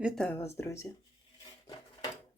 Вітаю вас, друзі!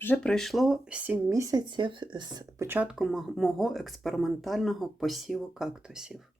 Вже пройшло 7 місяців з початку мого експериментального посіву кактусів.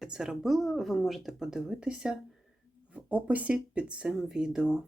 Я це робила, ви можете подивитися в описі під цим відео.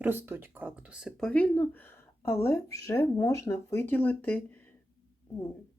Ростуть кактуси повільно, але вже можна виділити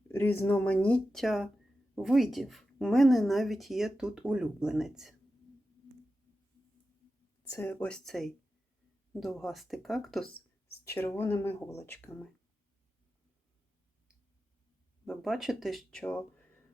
різноманіття видів. У мене навіть є тут улюбленець. Це ось цей довгастий кактус з червоними голочками. Ви бачите, що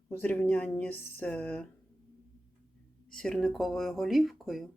у зрівнянні з е, сірниковою голівкою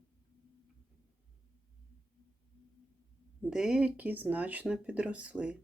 деякі значно підросли.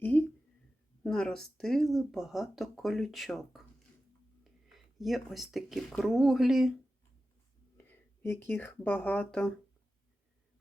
І наростили багато колючок. Є ось такі круглі, в яких багато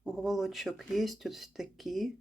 голочок. Є ось такі,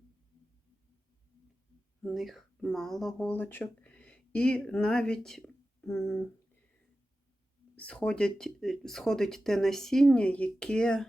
в них мало голочок. І навіть сходять, сходить те насіння, яке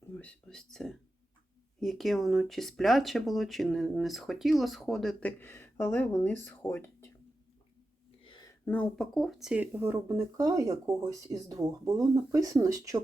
ось, ось це яке воно чи спляче було, чи не, не схотіло сходити, але вони сходять. На упаковці виробника якогось із двох було написано, що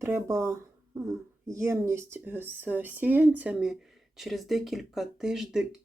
треба е, ємність з сіянцями через декілька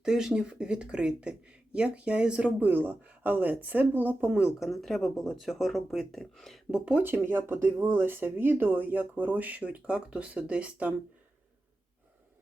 тижнів відкрити, як я і зробила. Але це була помилка, не треба було цього робити. Бо потім я подивилася відео, як вирощують кактуси десь там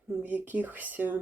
в якихось, е,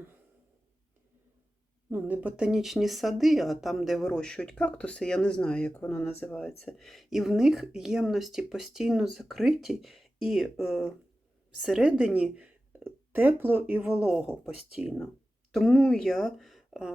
ну, не ботанічні сади, а там, де вирощують кактуси, я не знаю, як воно називається. І в них ємності постійно закриті, і е, всередині тепло і волого постійно. Тому я е,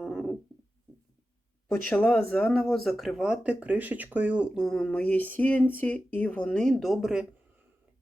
почала заново закривати кришечкою е, мої сіянці, і вони добре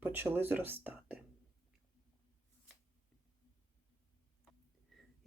почали зростати.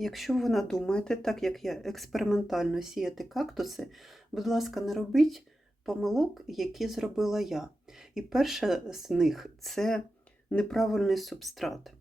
Якщо ви надумаєте, так як я експериментально сіяти кактуси, будь ласка, не робіть помилок, які зробила я. І перша з них це неправильний субстрат.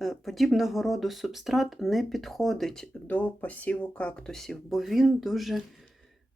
Е, Подібного роду субстрат не підходить до посіву кактусів, бо він дуже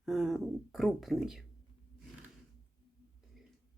е, крупний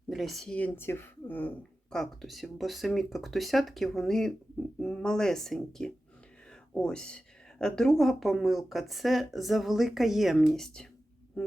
для сіянців е, кактусів, бо самі кактусятки вони малесенькі. Ось. Друга помилка це завелика ємність.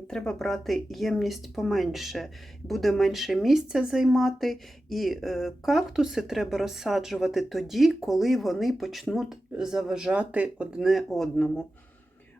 Треба брати ємність поменше, буде менше місця займати, і е, кактуси треба розсаджувати тоді, коли вони почнуть заважати одне одному.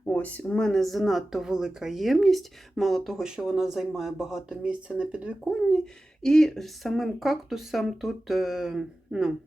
Ось, у мене занадто велика ємність, мало того, що вона займає багато місця на підвіконні, і самим кактусам тут е, ну,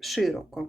широко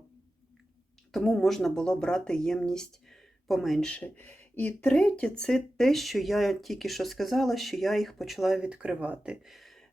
тому можна було брати ємність поменше. І третє, це те, що я тільки що сказала, що я їх почала відкривати.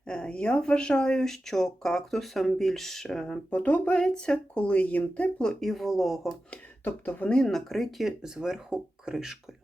Е, Я вважаю, що кактусам більш е, подобається, коли їм тепло і волого, тобто вони накриті зверху кришкою.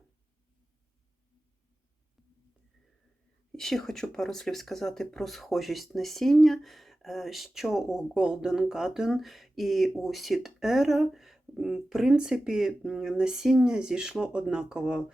Ще хочу пару слів сказати про схожість насіння, е, що у Golden Garden і у Seed Era В принципі, насіння зійшло однаково.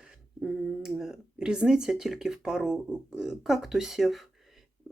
Різниця тільки в пару е, кактусів,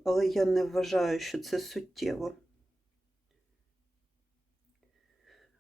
але я не вважаю, що це суттєво.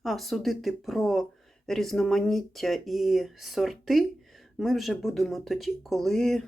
А судити про різноманіття і сорти ми вже будемо тоді, коли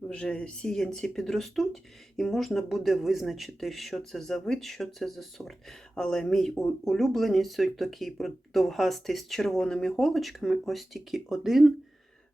вже сіянці підростуть, і можна буде визначити, що це за вид, що це за сорт. Але мій у- улюбленець ось такий довгастий з червоними голочками, ось тільки один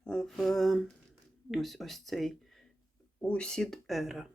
е, в ось, ось цей у Сід Ера.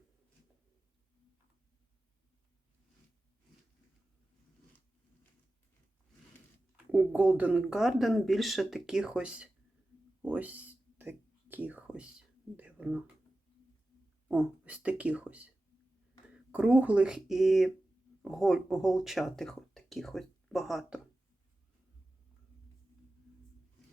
У Golden Garden більше таких ось ось таких ось. Де воно? О, ось таких ось. Круглих і голь, голчатих, от таких ось багато.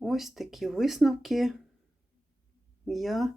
Ось такі висновки я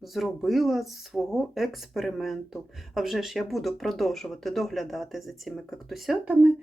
зробила з свого експерименту. А вже ж я буду продовжувати доглядати за цими кактусятами,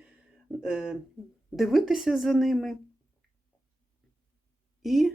е, дивитися за ними і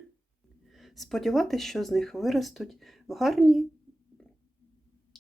сподіватися, що з них виростуть гарні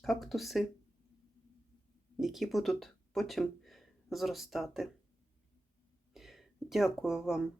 кактуси, які будуть потім зростати. Дякую вам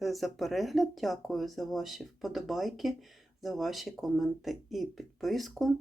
за перегляд, дякую за ваші вподобайки, за ваші коменти і підписку.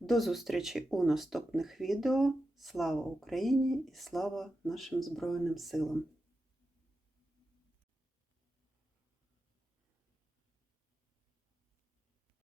До зустрічі у наступних відео. Слава Україні і слава нашим Збройним силам!